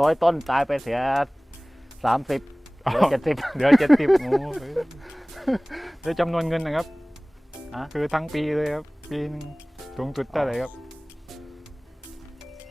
ร้อยต้นตายไปเสียสามสิบเหลือเจ็ดสิบเหลือเจ็ดสิบโอ้โหโดยจำนวนเงินนะครับฮะคือทั้งปีเลยครับ ปีหนึงสูงสุดเท่าไหร่ครับ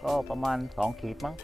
ก็ประมาณสองขีดมั้ง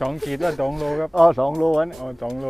สองขีดละสองโลครับ อ๋อสองโลนอ๋อสองโล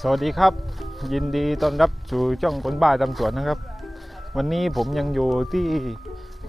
สวัสดีครับ ยินดีต้อนรับสู่ช่องคนบ้าตำสวนนะครับ วันนี้ผมยังอยู่ที่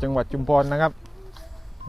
จังหวัดชุมพรนะครับ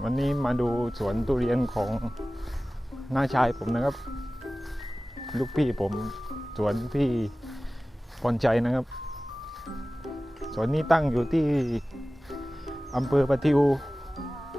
วันนี้มาดูสวนทุเรียนของน้าชายผมนะครับ ลูกพี่ผมสวนพี่พรชัยนะครับ สวนนี้ตั้งอยู่ที่อำเภอปะทิว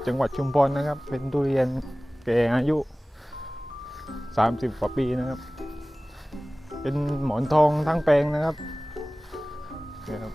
จังหวัดชุมพรนะครับ เป็นทุเรียนแก่อายุ 30 กว่าปีนะครับ เป็นหมอนทองทั้งแปลงนะครับเนี่ยครับ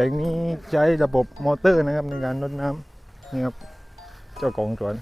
ลงนี้ใช้ระบบมอเตอร์นะครับในการรดน้ำนี่ครับเจ้าของสวน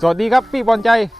สวัสดีครับพี่บอลใจ ส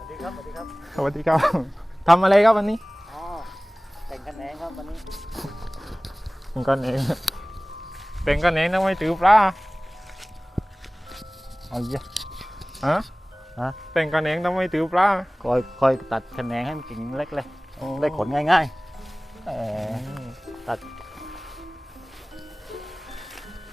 วัสดีครับ สวัสดีครับ สวัสดีครับทำอะไรครับวันนี้ อ๋อ แต่งคะแนนครับวันนี้เป็นกันเองเป็นกันเองนะไม่ถือปลาเอาเยอะฮะฮะเป็นกันเองต้องไม่ถือปลาคอยคอยตัดคะแนนให้มันกิ่งเล็กเลยได้ขนง่ายๆเออ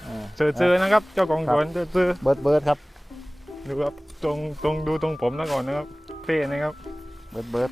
เออเจอๆนะครับ เจ้าของครัสบวนเจอเบิร์ดเบิร์ดครับๆดูครับตรงตรงดูตรงผมนะก่อนนะครับเฟ่นะครับ เบิร์ดเบิร์ด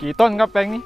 กี่ต้นครับแปลงนี้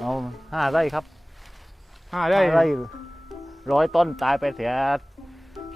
เอาห้าไร่ครับห้าได้ห้าไร่ร้อยต้นตายไปเสีย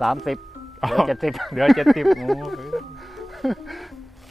สามสิบเหลือเจ็ดสิบเหลือเจ็ดสิบโอ้โห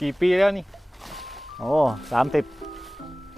กี่ปีแล้วนี่ โอ้สามสิบ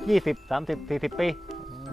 ยี่สิบสามสิบสี่สิบปี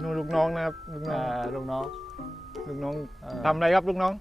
นู่นลูกน้องนะครับลูกน้อ่าองลูกน้องลูกน้องเอ่อทำอะไรครับลูกน้อง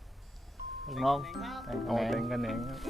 ลูกน้องแต่งอ๋อคะแนเป็นนกันเองครับ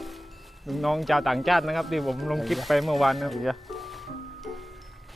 ลูกน้องชาวต่างชาตินะครับที่ผมลงคลิปไปเมื่อวานนะครับเดี๋ยว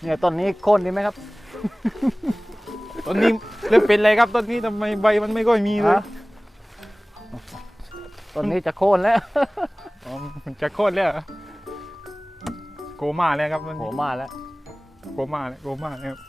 เนี่ยต้นนี้โค่นดีไหมครับต้นนี้เริ่มเป็นอะไรครับต้นนี้ทำไมใบมันไม่ค่อยมีเลยฮะต้นนี้จะโค่นแล้วอ๋อมันจะโคตรเลยเหรอโกมาเลยครับมันโหมาแล้วโกมาเลยโกมาเลยครับ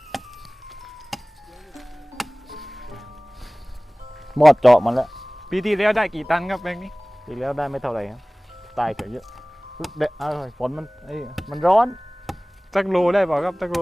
มอดเจาะมันแล้วปีที่แล้วได้กี่ตันครับแปลงนี้ทีแล้วได้ไม่เท่าไหร่ครับตายเกิดเยอะเดะเอาฝนมันเอ้ยมันร้อนสักโลได้เปล่าครับสักโล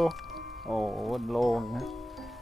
โอ้โหโลนึงนะ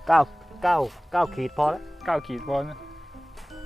เก้าเก้าเก้าขีดพอแล้วเก้าขีดพอนะ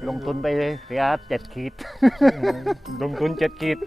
ลงทุนไปเสียเจ็ดขีด ลงทุนเจ็ดขีด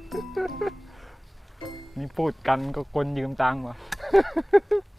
นี่พูดกันก็คนยืมตังค์วะ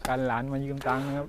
การหลานมายืมตังค์นะครับ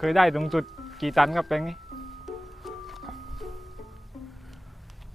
เคยได้สูงสุดกี่ตันครับแปลงนี้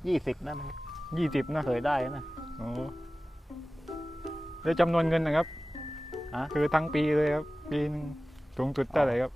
ยี่สิบนะมันยี่สิบนะเคยได้นะ โอ้แล้วจำนวนเงินนะครับฮะ คือทั้งปีเลยครับ ปีหนึงสูงสุดเท่าไหร่ครับ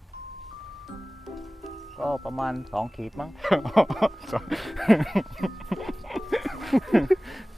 ก็ประมาณสองขีดมั้ง สอง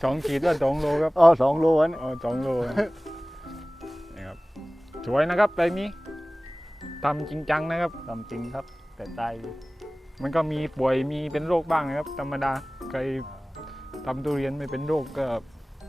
สองขีดละสองโลครับ อ๋อสองโลนอ๋อสองโลนี่ครับ สวยนะครับแปลงนี้ ทำจริงจังนะครับ ทำจริงครับ แต่ตายมันก็มีป่วยมีเป็นโรคบ้างนะครับ ธรรมดาใครทำทุเรียนไม่เป็นโรคก็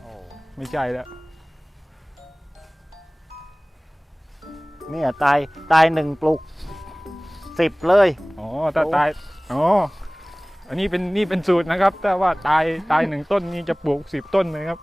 โอ้ไม่ใช่แล้ว เนี่ยตายตายหนึ่งปลูกสิบเลย อ๋อ ถ้าโอ้ ตาย อ๋อ อันนี้เป็นนี่เป็นสูตรนะครับ ถ้าว่าตายตายหนึ่งต้นนี่จะปลูกสิบต้นเลยครับ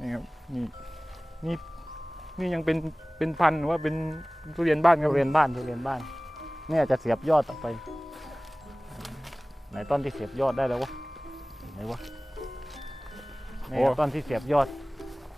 นี่ครับ นี่ นี่ นี่ยังเป็นเป็นพันธุ์หรือว่าเป็นทุเรียนบ้านครับทุเรียนบ้านทุเรียนบ้าน เนี่ยจะเสียบยอดต่อไป ไหนต้นที่เสียบยอดได้แล้ววะไหนวะเนี่ยต้นที่เสียบยอด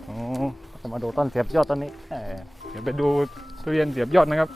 อ๋อจะมาดูต้นเสียบยอดต้นนี้เออเดี๋ยวไปดูทุเรียนเสียบยอดนะครับ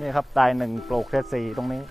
นี่ครับตายหนึ่งปลูกแค่สี่ตรงนี้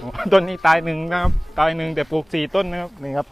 อ๋อต้นนี้ตายหนึ่งนะครับ ตายหนึ่งแต่ปลูกสี่ต้นนะครับนี่ครับ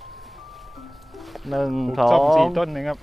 หนึ่งปลูกสอส้มสี่งต้นนะครับ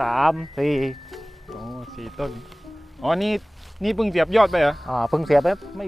สามสี่อ๋อสี่ต้น อ๋อ นี่ นี่เพิ่งเสียบยอดไปเหรอ อ่าเพิ่งเสียบไปไม่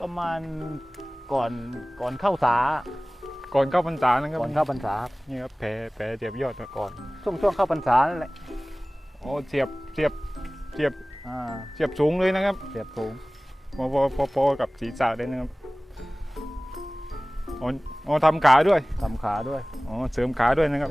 ประมาณก่อนก่อนเข้าสาก่อนเข้าพรรษานะครับก่อนเข้าพรรษาครับนี่ครับแผลแผลเสียบยอดครับก่อนช่วงช่วงเข้าพรรษานั่นแหละอ๋อเสียบเสียบอ่าเสียบสูงเลยนะครับ เสียบสูงพอพอพอพอกับศีรษะเลยนะครับอ๋ออ๋อทำขาด้วยทำขาด้วยอ๋อเสริมขาด้วยนะครับ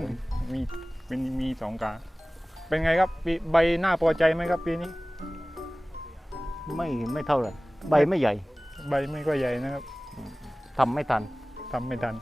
มี เป็นมีสองกาเป็นไงครับปีใบหน้าพอใจไหมครับปีนี้ ไม่ไม่เท่าไหร่ใบไม่ใหญ่ ใบไม่ก็ใหญ่นะครับทำไม่ทันทำไม่ทัน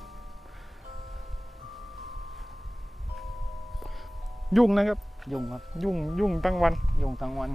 ยุ่งนะครับ ยุ่งครับ ยุ่งยุ่งทั้งวัน ยุ่งทั้งวัน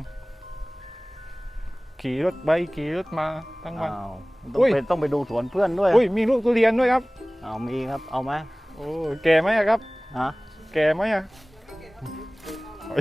ขี่รถไปขี่รถมาทั้งวันอ้าวต้องอุ้ยไปต้องไปดูสวนเพื่อนด้วยอุ้ยมีลูกทุเรียนด้วยครับเอามีครับ เอาไหมโอ้แก่ไหมอะครับฮะ แก่ไหมอะ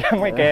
ยังไม่แก่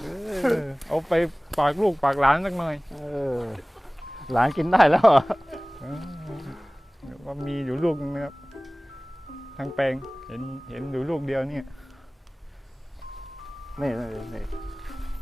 เออเอาไปฝากลูกฝากหลานสักหน่อยเออหลานกินได้แล้วเหรอเออเดี๋ยวว่ามีอยู่ลูกนึงนะครับ ทางแปลงเห็นเห็นอยู่ลูกเดียวเนี่ยนี่นี่นี่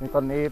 นี่ต้นนี้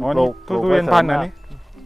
อ๋อปลูนี่กทุปลูกทุเรียนไว้พันธุ์เหรอสริมนี่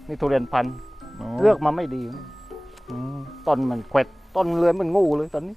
นี่ทุเรียนพันธุ์อ๋อเลือกมาไม่ดีอืมต้นมันแขวดต้นเรือนมันงูเลยตอนนี้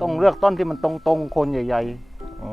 ต้องเลือกต้นที่มันตรงตรงๆโคนใหญ่ อ๋อ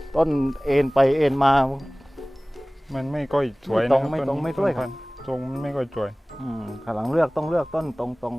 ๆต้นเอ็นไปเอ็นมา มันไม่ค่อยสวยไม่ตรงนะครับไม่ตรงต้นไม่สวยต้นพันธุ์ทรงมันไม่ค่อยสวยอืมข้างหลังเลือกต้องเลือกต้นตรงตรง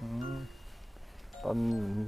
อืมๆต้น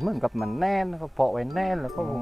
เหมือนกับมันแน่นก็เพาะไว้แน่นแล้วก็อ๋อ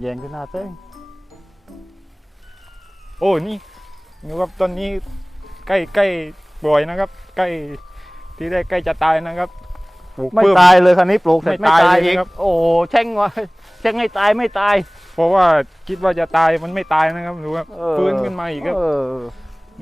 แยงขึ้นหน้าเต้ง โอ้นี่นี่ครับต้นนี้ใกล้ใกล้ปล่อยนะครับ ใกล้ที่ได้ใกล้จะตายนะครับปลูกไม่เพิ่ม ตายเลยคันนี้ปลูกเสร็จไม่ไม่ตายตายเลยอีกครับ โอ้โหแช่งว่าแช่งให้ตายไม่ตาย เพราะว่าคิดว่าจะตายมันไม่ตายนะครับดูครับเออ ฟื้นขึ้นมาอีกครับเออ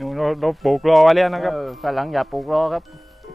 ดูเราเราปลูกรอไว้แล้วนะครับ เออข้างหลังอย่าปลูกรอครับ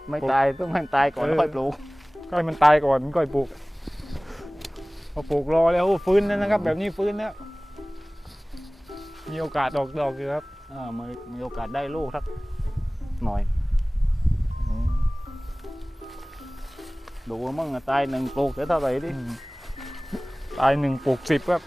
ไม่ปลูกตายต้องให้มันตายก่อนเออ แล้วค่อยปลูก ก็ให้มันตายก่อนก็ปลูกพอปลูกรอแล้วฟื้นแล้วนะครับ แบบนี้ฟื้นแล้ว มีโอกาสออกดอกอยู่ครับเออมีมีโอกาสได้ลูกสักหน่อยดูว่ามั่งอะตายหนึ่งปลูกเดี๋ยวเท่าไหร่ดิอืมตายหนึ่งปลูกสิบครับ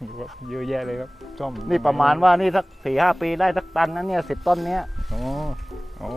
ดูครับเยอะแยะเลยครับซ่อมนี่ประมาณว่านี่สักสี่ห้าปีได้สักตันนะเนี่ยสิบต้นเนี้ยอ๋ออ๋อ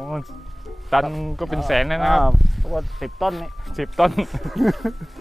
ตันก็เป็นแสนแล้วนะครับอ่าเพราะว่าสิบต้นนี่สิบต้น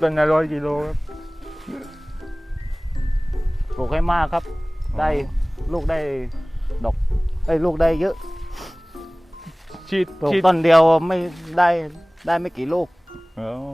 ต้นละร้อยกิโลครับ ปลูกให้มากครับ ได้ลูกได้ดอกได้ลูกได้เยอะฉีดปลูกฉีดต้นเดียวไม่ได้ได้ไม่กี่ลูกเออ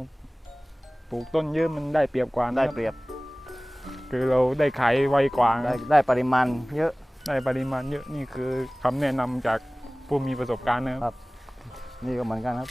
ปลูกต้นเยอะมันได้เปรียบกว่าได้นะครับเปรียบคือเราได้ขายไวกว่าได้ได้ปริมาณเยอะ ได้ปริมาณเยอะนี่คือคำแนะนำจากผู้มีประสบการณ์นะครับ นี่ก็เหมือนกันครับ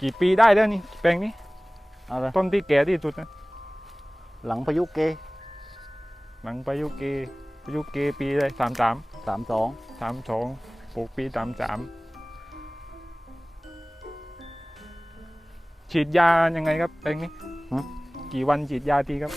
กี่ปีได้แล้วนี่แปลงนี้ เอาเลยต้นที่แก่ที่สุดนะหลังพายุเก หลังพายุเกพายุเกปีได้สามสามสามสองสามสองปลูกปีสามสามฉีดยายังไงครับแปลงนี้กี่วันฉีดยาทีครับ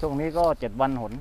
ช่วงนี้ก็เจ็ดวันหน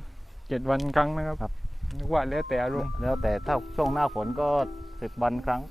เจ็ดวันครั้งนะครับครับนึกว่าแล้วแต่อารมณ์แล้วแต่ถ้าช่วงหน้าฝนก็สิบวันครั้ง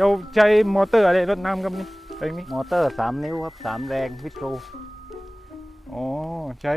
อ๋อเราใช้มอเตอร์อะไรรดน้ำครับนี่แปลงนี้มอเตอร์สามนิ้วครับสามแรงวิตรูอ๋อใช้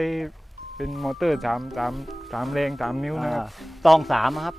เป็นมอเตอร์สามสามสามแรงสามนิ้วนะครับอ่าตองสามอะครับ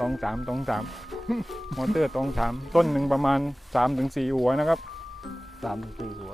ตองสามตองสามมอเตอร์ตองสามต้นหนึ่งประมาณสามถึงสี่หัวนะครับสามถึงสี่หัว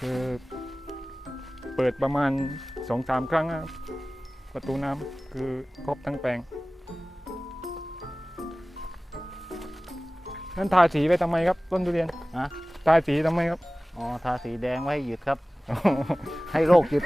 คือเปิดประมาณสองสามครั้งนะครับประตูน้ำคือครบทั้งแปลง นั่นทาสีไปทำไมครับ ต้นทุเรียนฮะ ทาสีทำไมครับอ๋อทาสีแดงไว้ให้หยุดครับ ให้โรคหยุด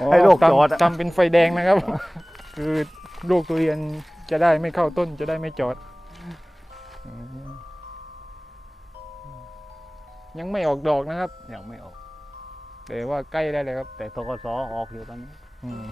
อ๋อให้โรคทำจอดอะทำเป็นไฟแดงนะครับ คือลูกทุเรียนจะได้ไม่เข้าต้นจะได้ไม่จอดอืมยังไม่ออกดอกนะครับ ยังไม่ออก แต่ว่าใกล้ได้เลยครับ แต่ทกศออกอยู่ตอนนี้ อืม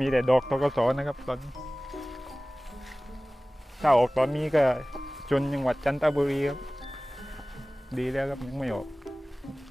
มีแต่ดอกทกศนะครับ ตอนนี้ถ้าออกตอนนี้ก็ จนจังหวัดจันทบุรีครับดีแล้วครับยังไม่ออก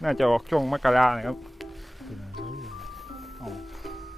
น่าจะออกช่วงมกรานะครับ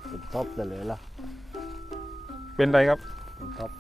เป็นท็อปเลยล่ะ เป็นไรครับ เป็นท็อป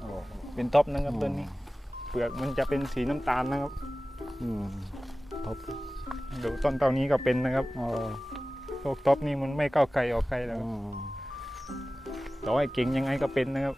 โอ้เป็นท็อปนะครับต้นนี้ เปลือกมันจะเป็นสีน้ำตาลนะครับอืมท็อปเดี๋ยวต้นเท่านี้ก็เป็นนะครับอ๋อโรคท็อปนี่มันไม่เข้าใครออกใครแล้วครับอืมต่อให้เก่งยังไงก็เป็นนะครับ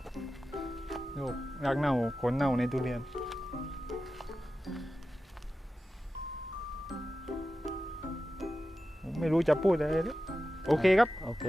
โรครักเน่าขนเน่าในทุเรียน ไม่รู้จะพูดอะไรโอเคครับ โอเค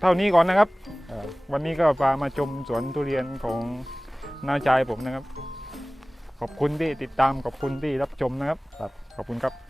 เท่านี้ก่อนนะครับ วันนี้ก็พามาชมสวนทุเรียนของน้าชายผมนะครับ ขอบคุณที่ติดตามขอบคุณที่รับชมนะครับ ขอบคุณครับ